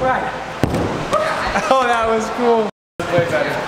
subscribe. Oh, that was cool.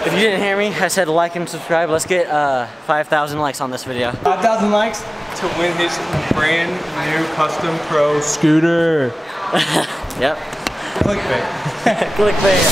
If you didn't hear me, I said like and subscribe. Let's get uh, 5,000 likes on this video. 5,000 likes to win his brand new custom pro scooter. Yep. Clickbait. Clickbait.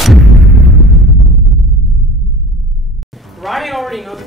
Ronnie already knows.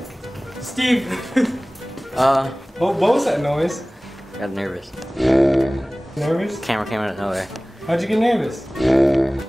Steve. Uh, What, what was that noise? got nervous. Nervous? Camera came out of nowhere. How'd you get nervous?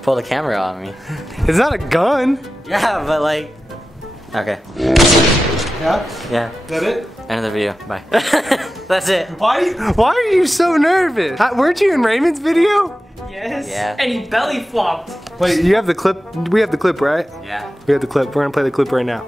Pull the camera on me. It's not a gun. Yeah, but like. Okay. Yeah? Yeah. Is that it? End of the video. Bye. That's it. Why, why are you so nervous? Uh, weren't you in Raymond's video? Yes. Yeah. And he belly flopped. Wait, you have the clip? We have the clip, right? Yeah. We have the clip. We're gonna play the clip right now.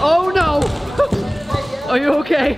Oh no! Are you okay?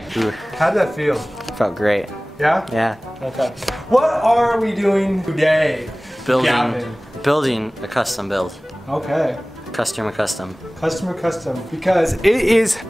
How'd that feel? Felt great. Yeah? Yeah. Okay. What are we doing today? Building. Gavin. Building a custom build. Okay. Customer custom. Customer custom. Because it is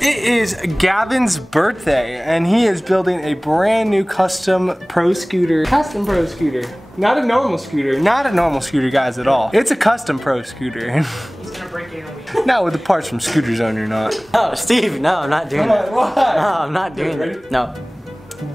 it is Gavin's birthday and he is building a brand new custom pro scooter. Custom pro scooter. Not a normal scooter. Not a normal scooter, guys, at all. It's a custom pro scooter. He's gonna break it on me. not with the parts from Scooter Zone or not. No, Steve. No, I'm not doing Come on, No, I'm not doing it. No.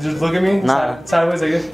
Just look at me. Nah. Side- Sideways like this.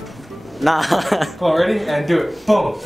Nah. Come on, ready? And do it. Boom.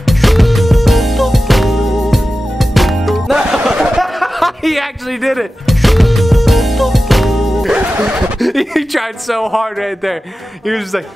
he actually did it. he tried so hard right there. He was just like.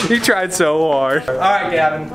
he tried so hard. All right, Gavin.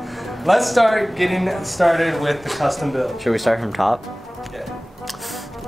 Let's start getting started with the custom build. Should we start from top? Yeah.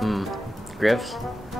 Hmm. Grips?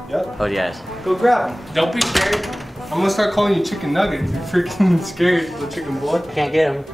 Yep. Oh yes. Go grab him. Don't be scared. I'm gonna start calling you Chicken Nugget. You're freaking scared, the chicken boy. Can't get him.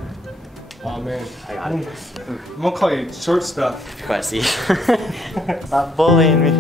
Oh man. I got him. I'm gonna call you short stuff. Quite Steve. Stop bullying me.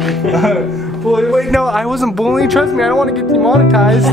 Boy, wait, no, I wasn't bullying. Trust me, I don't want to get demonetized.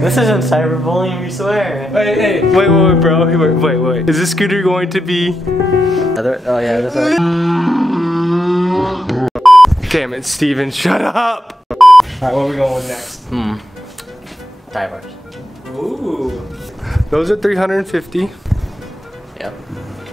this isn't cyberbullying, we swear. Hey, hey, wait, wait, wait, bro. Wait, wait, wait. Is this scooter going to be? Other, oh yeah, this one. Damn it, Steven, shut up. All right, what are we going with next? Hmm. Tie bars. Ooh. Those are 350. Yep.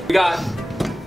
We got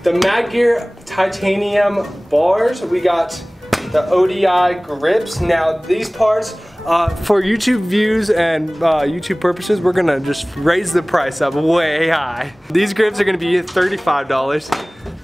the Madd Gear titanium bars. We got the ODI grips. Now these parts, uh, for YouTube views and uh, YouTube purposes, we're gonna just raise the price up way high. These grips are gonna be $35.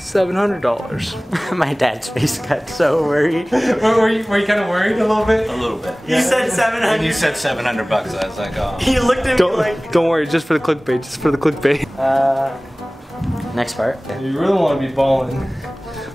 $700. My dad's face got so worried. were, were you, were you kind of worried a little bit? A little bit. You said And 700. you said 700 bucks. I was like, oh. He looked at me Don't, like. don't worry, just for the clickbait, just for the clickbait. Uh, next part. You really want to be balling.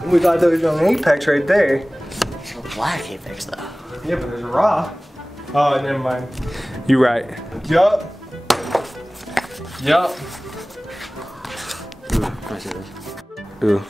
We got those on Apex right there. Black Apex though. Yeah, but there's a raw. Oh, never mind. You right. Yup. Yup. Ooh, Ooh.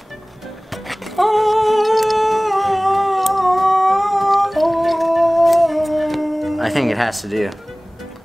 I think it has to do.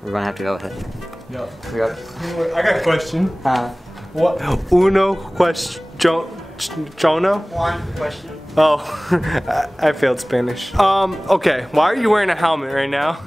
We're gonna have to go with it. Yup. We got. it. I got a question. Uh, What? Uno question. Jono? one question. Oh, I I failed Spanish. Um, okay. Why are you wearing a helmet right now?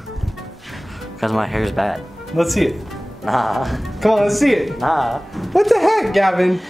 Because my hair's bad. Let's see it. Nah, Come on, let's see it. nah. What the heck, Gavin?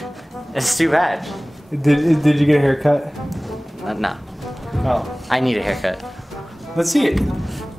It's too bad. Did, did you get a haircut? Uh, nah. Oh. I need a haircut. Let's see it. You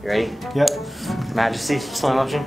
ready? Yep. Majesty, slow motion.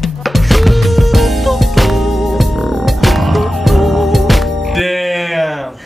Damn.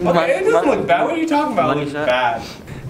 Mon- Okay, it doesn't mon- look bad. What are you talking about? It looks shot? bad.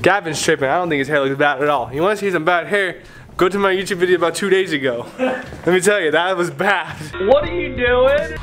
Gavin's tripping. I don't think his hair looks bad at all. You want to see some bad hair? Go to my YouTube video about two days ago. Let me tell you, that was bad. What are you doing?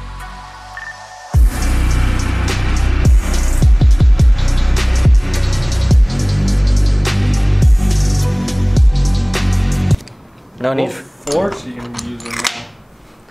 No need. forks are you gonna be using now?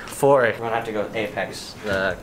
Four. We're gonna have to go with Apex, the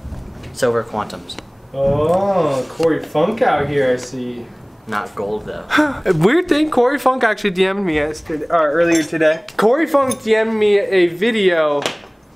silver quantums. Oh, Corey Funk out here, I see. Not gold though. Weird thing, Corey Funk actually DM'd me yesterday, or earlier today. Corey Funk DM'd me a video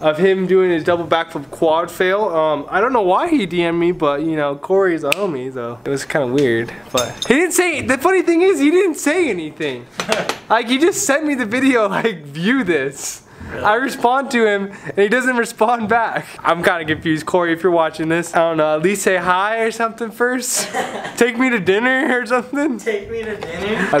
of him doing his double backflip quad fail. Um, I don't know why he DM'd me, but you know, Corey's a homie, so it was kind of weird. But he didn't say. The funny thing is, he didn't say anything. like he just sent me the video, like view this. I respond to him and he doesn't respond back. I'm kind of confused. Corey, if you're watching this, I don't know, at least say hi or something first. Take me to dinner or something. Take me to dinner. I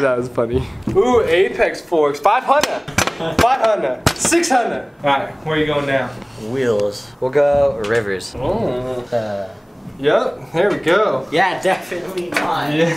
thought it was funny. Ooh, Apex Forks. 500. 500. 600. All right, where are you going now? Wheels. We'll go rivers. Oh. Uh, Yep, there we go. yeah, definitely not. Yeah.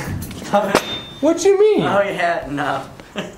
What you mean? Oh yeah, no.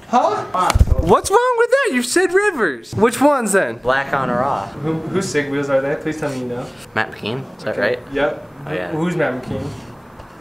Huh? What's wrong with that? You said rivers. Which ones then? Black on raw. Who, whose sig wheels are they? Please tell me you know. Matt McKean, is that right? Yep. Oh, yeah. Who's Matt McKean?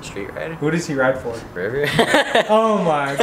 Street Rider. Who does he ride for? River. Oh my.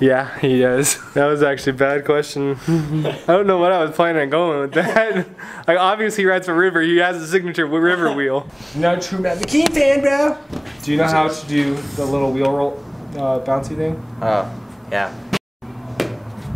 Yeah, he does. That was actually a bad question. I don't know what I was planning on going with that. like obviously he rides for River. He has a signature River wheel. Not a true Matt McKean fan, bro. Do you know how to do the little wheel roll, uh, bouncy thing? oh, yeah.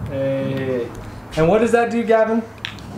Hey. And what does that do, Gavin?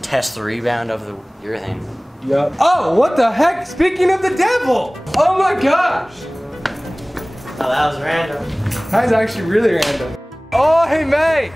Test the rebound of the urethane. Yup. Oh, what the heck? Speaking of the devil! Oh my gosh! Oh, that was random. That's actually really random. Oh, hey, May!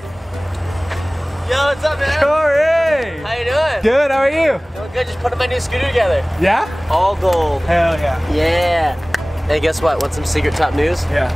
Yo, what's up, man? Corey! How you doing? Good, how are you? Doing good. Just putting my new scooter together. Yeah? All gold. Hell yeah. Yeah. Hey, guess what? Want some secret top news? Yeah.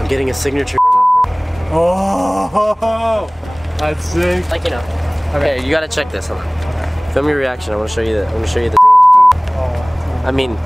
I'm getting a signature. Oh, that's sick. Like you know. Okay, you gotta check this. Hold on. Film your reaction. I want to show you the. I want to show you the. Oh. I mean,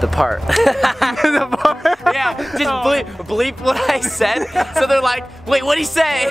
the part. the bar. yeah, just bleep, bleep what I said. So they're like, wait, what'd he say?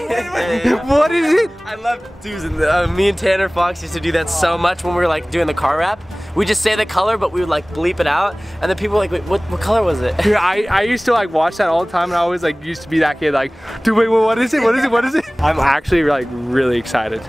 What is it? I love dudes. Uh, me and Tanner Fox used to do that so much when we were like doing the car wrap. We just say the color, but we would like bleep it out, and then people were like, wait, what, what color was it? Dude, I, I used to like watch that all the time and I always like used to be that kid like, dude, wait, what is it? What is it? What is it? I'm actually like really excited.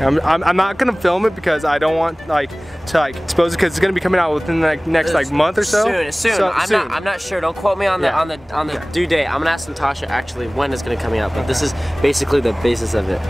I'm, I'm, I'm not gonna film it because I don't want like to like expose it because it's gonna be coming out within the like, next like month or so. Soon, soon. So- I'm not. I'm not sure. Don't quote me on the Yeah. on the on the due date. I'm gonna ask Natasha actually when it's gonna come out. But this is basically the basis of it.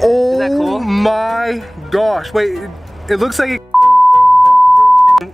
oh cool? my gosh! Wait, it, it looks like it,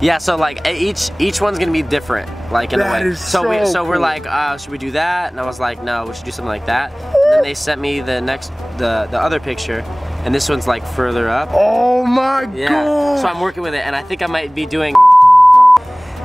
Yeah. So like each each one's gonna be different, like in That a way. is so we so so we're like, uh, should we do that? And I was like, no, we should do something like that. And then they sent me the next the the other picture, and this one's like further up. oh my Yeah. god! So I'm working with it, and I think I might be doing.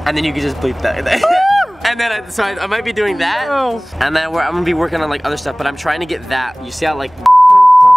And then you can just bleep that. and then I, so I, I might be doing that. No. And then we're, I'm gonna be working on like other stuff, but I'm trying to get that. You see how like.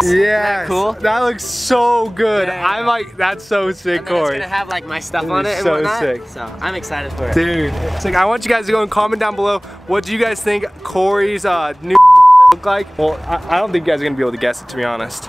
Yeah, cool? That looks so good. Yeah, yeah, I'm like, that's so sick, And then it's gonna have like my stuff on it and so whatnot. sick. So I'm excited for it. Dude, it's like I want you guys to go and comment down below. What do you guys think Corey's uh, new look like? Well, I, I don't think you guys are gonna be able to guess it, to be honest.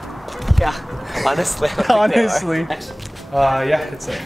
Yeah. Honestly. I don't think they are. Honestly. Uh, yeah, it's it.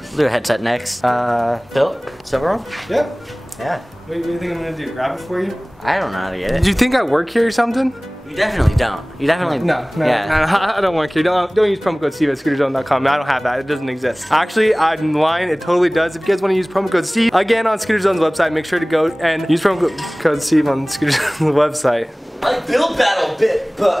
We'll do a headset next. Uh, Phil? Silver one? Yep. Yeah. What, what do you think I'm gonna do? Grab it for you? I don't know how to get Did it. you think I work here or something? You definitely don't. You definitely. No, no, Yeah. no, no, I don't work here. Don't, don't use promo code Steve at scooterzone.com. I don't have that. It doesn't exist. Actually, I'm lying. It totally does. If you guys want to use promo code Steve again on Scooterzone's website, make sure to go and use promo code Steve on Scooterzone's website. Like build battle bit, but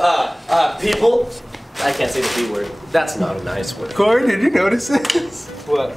uh, uh, people. I can't say the B word. That's not a nice word. Corey, did you notice this? What?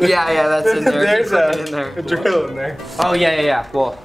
Yeah, yeah, that's in there. There's Put a, in there. a drill in there. Oh yeah, yeah, yeah. Oh, well,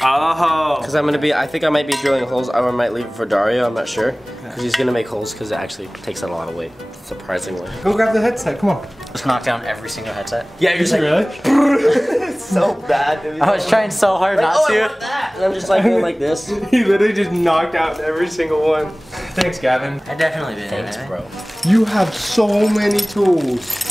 Oh. because I'm gonna be. I think I might be drilling holes. I might leave it for Dario. I'm not sure. Because he's gonna make holes because it actually takes out a lot of weight. Surprisingly. Go grab the headset. Come on. Just knock down every single headset. Yeah, you're just like. Really? so bad, dude. I was trying so hard Like, not oh, I to. want that. And I'm just like going like this. he literally just knocked out every single one. Thanks, Gavin. I definitely did. Thanks, bro. You have so many tools.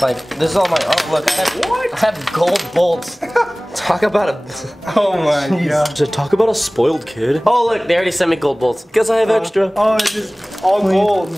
Like this is all my. Oh look, I have, What? I have gold bolts. Talk about a. Oh my god. To talk about a spoiled kid. Oh look, they already sent me gold bolts. Guess I have uh, extra. Oh, it's just all gold.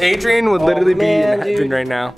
Adrian would literally Oh, man, be in heaven dude. right now.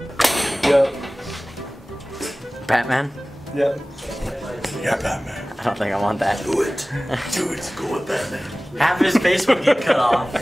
Yep. Batman. Yep. Yeah, Batman. I don't think I want that. Do it. Do it. Go with Batman. Half his face would get cut off.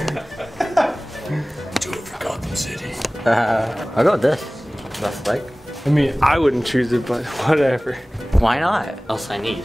Do it for Gotham City. Uh, I'll go with this. That's like. I mean, I wouldn't choose it, but whatever. Why not? Else I need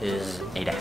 is a deck.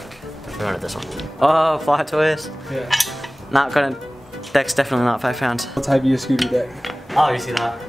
I'm going with this one. Oh, flat twist. Yeah. Not gonna. Deck's definitely not five pounds. What type of your scooter deck? Oh, you see that?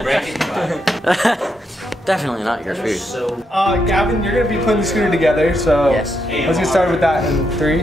definitely not your food. Uh, Gavin, you're gonna be putting the scooter together, so Yes. let's get started with that in three,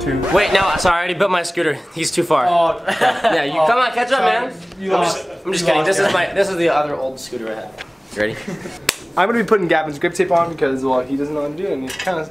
two. Wait, no, sorry, I already built my scooter. He's too far. Oh, yeah, you come on, catch up, man. you lost. I'm just You kidding. lost, This is my this is the other old scooter I have. You ready? I'm gonna be putting Gavin's grip tape on because well he doesn't know what to do and he's kind of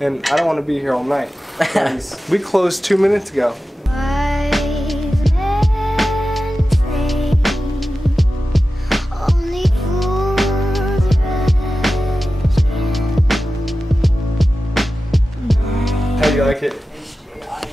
and I don't want to be here all night. we closed two minutes ago. How do you like it?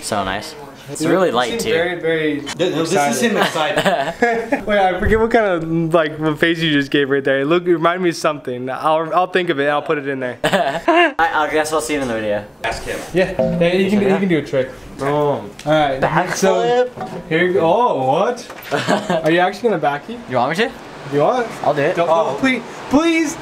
So nice. It's really light seems too. Very very. This is him excited. Wait, I forget what kind of like what face you just gave right there. Look, it reminded me of something. I'll I'll think of it. and I'll put it in there. I, I guess I'll see it in the video. Ask him. Yeah, yeah you can you can do a trick. Oh. All right. So here you go. Oh, what? Are you actually gonna back you? You want me to? You want? I'll do it. Don't, don't- oh. please, please,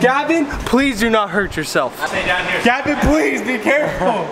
Gavin, please do not hurt yourself. I stay down here. Gavin, please be careful.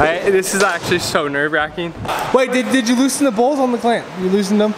I, this is actually so nerve wracking. Wait, did, did you loosen the bolts on the clamp? You loosened them?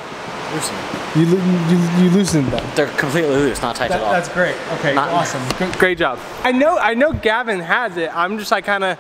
Loosen. You, you, you loosened them. They're completely loose, not tight That, at all. that's great. Okay, Not- awesome. G- great job. I know, I know Gavin has it. I'm just like kind of,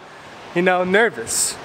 you know, nervous.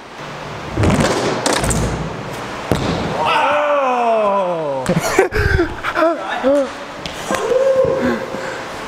Oh!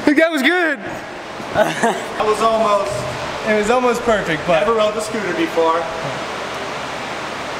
that was good. I was almost. It was almost perfect, but Never rode the scooter before.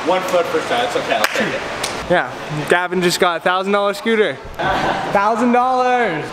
One foot per side. It's okay. I'll take it. yeah, Gavin just got a thousand dollar scooter. Thousand dollars.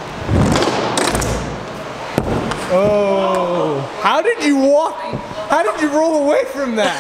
Oh, how did you walk? How did you roll away from that?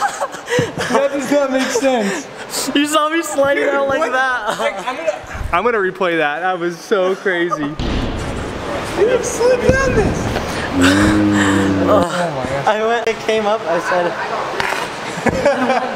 that does not make sense. You saw me sliding out like What? that. I'm gonna, I'm gonna replay that. That was so crazy. You slipped on this. I went, it came up, I said,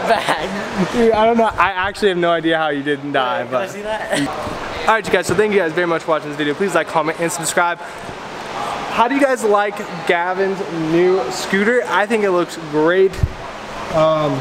back. Dude, I don't know. I actually have no idea how you didn't die. Can I see that? all right, you guys. So thank you guys very much for watching this video. Please like, comment, and subscribe. How do you guys like Gavin's new scooter? I think it looks great. Um,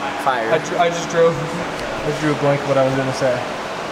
I, Fire. dr- I just drove. I just drew a blank what I was gonna say.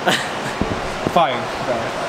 Fine.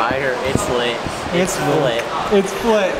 It's fire, it's lit. It's lit. It's split.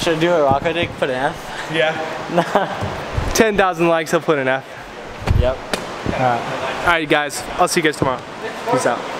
Should I do a Rocco dig? Put an F? Yeah. 10,000 likes, I'll put an F. Yep. Alright, you guys. I'll see you guys tomorrow. Peace out.